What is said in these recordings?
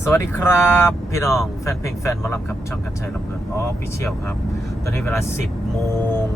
สวัสดีครับ พี่น้องแฟนเพลงแฟนมอลำครับ ช่องกันชัยลำเพลินออฟฟิเชียลครับ ตอนนี้เวลา 10 โมง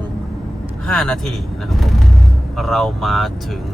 5 นาทีนะครับผม เรามาถึง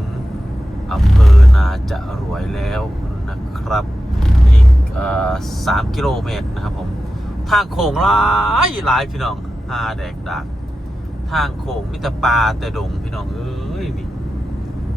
อำเภอนาจะรวยแล้วนะครับอีกเอ่อ3กิโลเมตรนะครับผม ทางโค้งหลายหลายพี่น้องหาแดกดักทางโค้งมิตรปลาแต่ดงพี่น้องเอ้ยนี่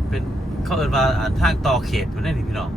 เป็นเขาเอินว่าอ่าทางต่อเขตอยู่นั่นนี่พี่น้อง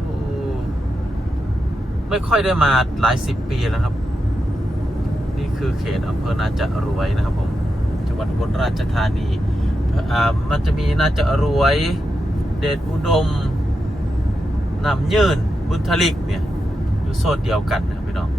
โอ้ ไม่ค่อยได้มาหลายสิบปีแล้วครับ นี่คือเขตอำเภอนาจะรวยนะครับผมจังหวัดอุบลราชธานีอ่ามันจะมีนาจะรวย เดชอุดมน้ำยืนบุญทลิกเนี่ยอยู่โซนเดียวกันนะพี่น้อง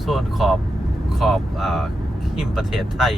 โซนขอบขอบอ่าหิมประเทศไทย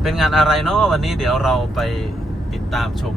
เป็นงานอะไรเนาะวันนี้เดี๋ยวเราไปติดตามชม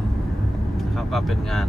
นะครับว่าเป็นงาน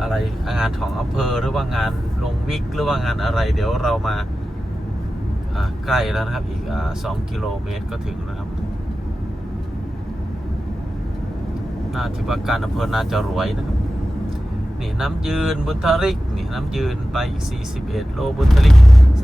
อะไรงานของอำเภอหรือว่างานลงวิกหรือว่างานอะไร เดี๋ยวเรามาใกล้แล้วนะครับ อีกสองกิโลเมตรก็ถึงนะครับหน้าที่ว่าการอำเภอนาจะรวยนะครับนี่น้ำยืนบุญทริกนี่น้ำยืนไปอีก 41 โลบุญทริก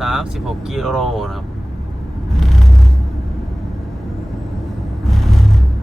36 กิโลนะครับ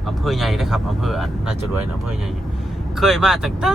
อำเภอใหญ่นะครับอำเภออันน่าจะรวยนะอำเภอใหญ่ เคยมาตั้งแต่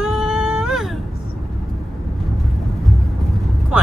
ห่ว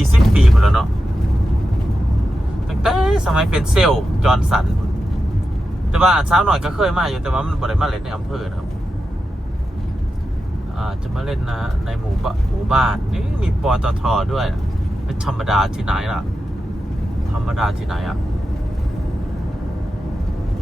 ยี่สิบปีหมดแล้วเนาะตั้งแต่สมัยเป็นเซลล์จอร์นสัน แต่ว่าเช้าหน่อยก็เคยมาอยู่แต่ว่ามันบ่ได้มาเล่นในอำเภอนะครับอาจะมาเล่นนะในหมู่บ้านหมู่บ้านนี่มีปตทด้วยนะธรรมดาที่ไหนล่ะ ธรรมดาที่ไหนอะ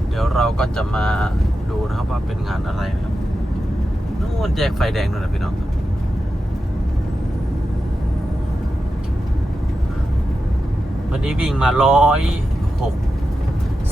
เดี๋ยวเราก็จะมาดูนะครับว่าเป็นงานอะไรนะครับนู่นแยกไฟแดงนู่นนะพี่น้องครับ วันนี้วิ่งมาร้อยหก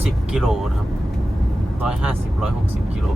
สิบกิโลนะครับร้อยห้าสิบร้อยหกสิบกิโล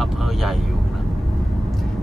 อำเภอใหญ่อยู่นะ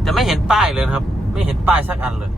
แต่ไม่เห็นป้ายเลยนะครับ ไม่เห็นป้ายสักอันเลย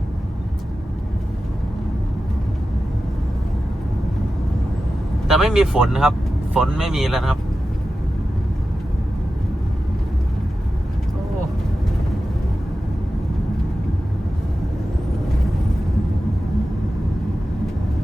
แต่ไม่มีฝนนะครับ ฝนไม่มีแล้วนะครับ โอ้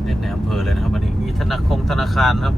เล่นในอำเภอเลยนะครับวันนี้ มี ธนาคารครับ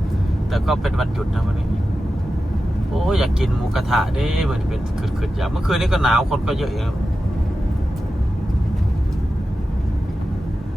แต่ก็เป็นวันหยุดนะวันนี้ โอ้อยากกินหมูกระทะเด้มันเป็นขึ้นๆอย่างเมื่อคืนนี้ก็หนาวคนก็เยอะอยู่ครับ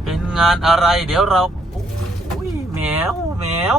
เป็นงานอะไร เดี๋ยวเราโอ้ยแมวแมว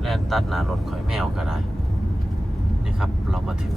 แลนตัดหน้ารถข่อยแมวก็ได้นี่ครับ เรามาถึง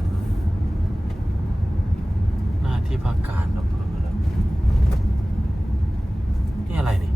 หน้าที่พักการแล้วนี่อะไรนี่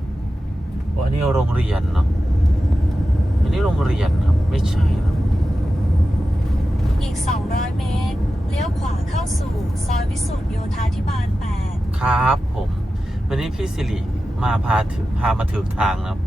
โอ้อั นนี้โรงเรียนเนาะ อันนี้โรงเรียนครับ ไม่ใช่นะอีก 200 เมตร เลี้ยวขวาเข้าสู่ซอยวิสุทธิโยธาธิบาล 8 ครับผม วันนี้พี่สิริมาพาถึงพามาถึงทางนะครับ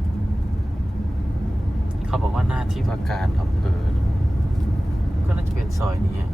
เขาบอกว่าหน้าที่ว่าการอำเภอ ก็น่าจะเป็นซอยนี้อะ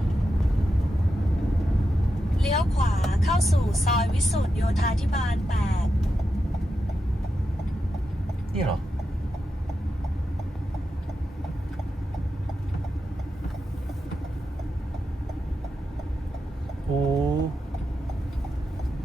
เลี้ยวขวาเข้าสู่ซอยวิสุทธิโยธาธิบาล นี่เหรอ โอ้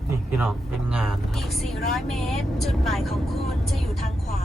นี่พี่น้องเป็นงานนะ8ครับอีก 400 เมตร จุดหมายของคุณจะอยู่ทางขวา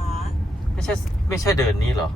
ไม่ใช่ไม่ใช่เดินนี้เหรอ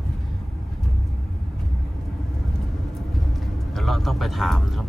เดี๋ยวเราต้องไปถามนะครับ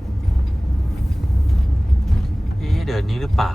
เอ๊ะเดินนี้หรือเปล่า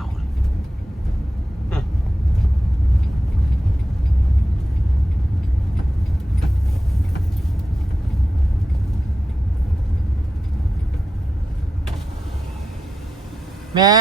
แม่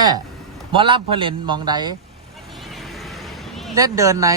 หมอลำเพลินมองใดเล่นเดินไหน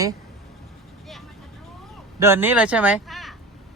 เดินนี้เลยใช่ไหมค่ะ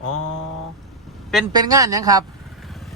อ๋อ เป็นเป็นงานยังครับ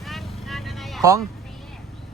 งานงานอะไรอะของนี่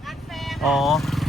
งานแฟร์อ๋อ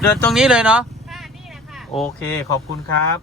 เดินตรงนี้เลยเนาะค่ะนี่แหละค่ะโอเค ขอบคุณครับ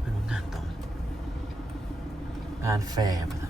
เป็นงานตรง งานแฟร์ปะ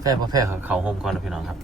แฟร์ประแฟร์ของเขาโฮมก่อนนะพี่น้องครับ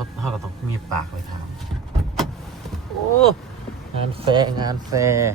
ก็เขาก็ต้องมีปากไว้ทำโอ้งานแฟ ร์งานแฟร์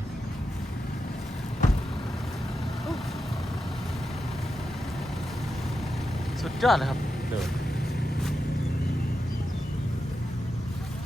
สุดยอดนะครับเดิน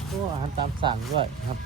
โอ้อาหารตามสั่งด้วยครับ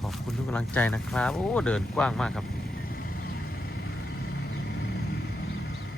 ขอบคุณทุกกำลังใจนะครับ โอ้ เดินกว้างมากครับ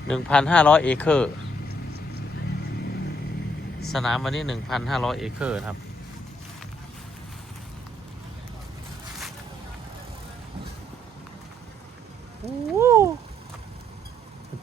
หนึ่งพันห้าร้อยเอเคอร์ สนามวันนี้หนึ่งพันห้าร้อยเอเคอร์ครับ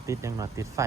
ติดยังหนอติดไฟ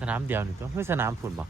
สนามเดียวนี่ตัวเฮ้สนามฝุ่นบ่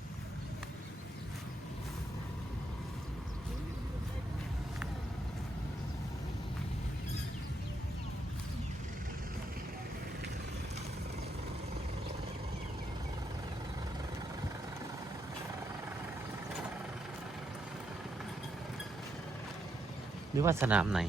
หรือว่าสนามไหน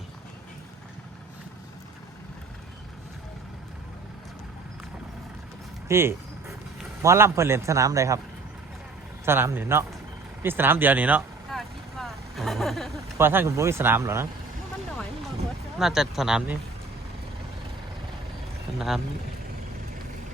พี่หมอลำเพิ่นเล่นสนามใดครับ สนามนี่เนาะนี่สนามเดียวนี่เนาะค่ะคิดว่าอ๋อเพราะท่านคุณบุ้ยสนามเหรอนะ มันหน่อยมันบางคนน่าจะสนามนี้ สนามนี้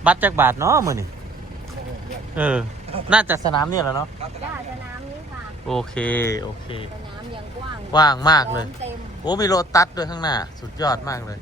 บัตรจักบาทเนาะมือนี่เออ น่าจะสนามนี่แหละเนาะ จ้าสนามนี้ค่ะ โอเค โอเค สนามยังกว้างกว้างมากเลยพร้อเต็มโอ้มีโรตัสด้วยข้างหน้า สุดยอดมากเลย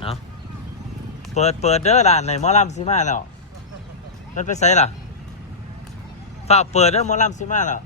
เนาะเปิดเปิดเด้อร้านไหนหมอลำซิมาแล้วมันไปไซล่ะฝากเปิดเด้อหมอลำซิมาแล้ว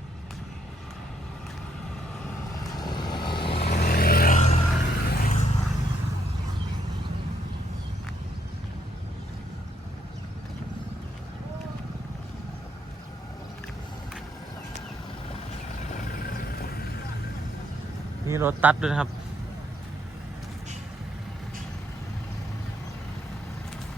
มีโรตัดด้วยนะครับ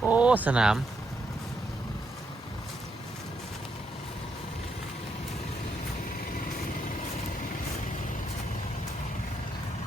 โอ้ สนาม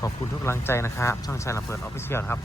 ขอบคุณทุกกำลังใจนะครับ ช่องชายลำเปิดออฟฟิเชียลครับ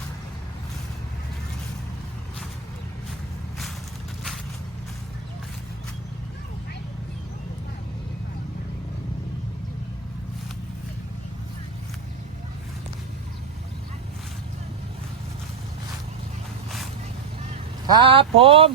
ครับผม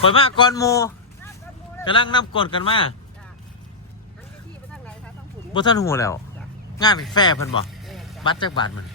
ข่อยมาก่อนหมูกำลังนับกดกันมาบ่ท่านหูแล้ว งานแฟร์เพิ่นบอกบัตรจักบาทมัน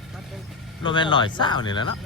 โรแมนลอยเศร้านี่แหล้วเนาะ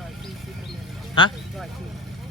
ฮะ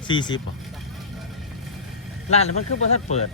สี่สิบบ่ร้านนี้มันคือบ่ท่านเปิด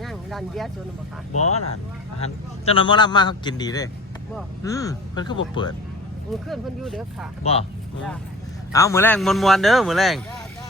ย่างดันเบียร์ชนบ่ค่ะบ่ร้านอาหารเจ้าหน้าหมอลำมาเขากินดีเด้บ่อืมเพิ่นคือบ่เปิด มือขึ้นเพิ่นอยู่เด้อค่ะบ่จ้า เอามือแรงมวนๆเด้อมือแรงจ้าจ้า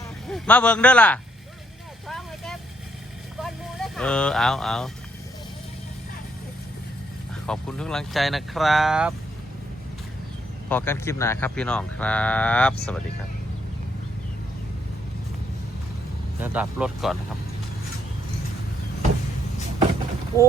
มาเบิ่งเด้อล่ะช่างไว้แก้ก้อนหมูเลยเอค่ะอเอาเอาขอบคุณทุกกำลังใจนะครับพอกันคลิปหน้าครับพี่น้องครับ สวัสดีครับระดับรถก่อนนะครับ โอ้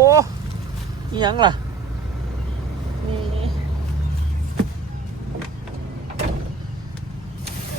ยยังล่ะ นี่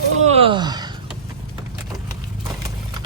เออ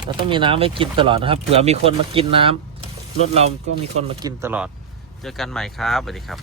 เรา ต้องมีน้ำไว้กินตลอดนะครับ เผื่อมีคนมากินน้ำรถเราก็มีคนมากินตลอด เจอกันใหม่ครับสวัสดีครับ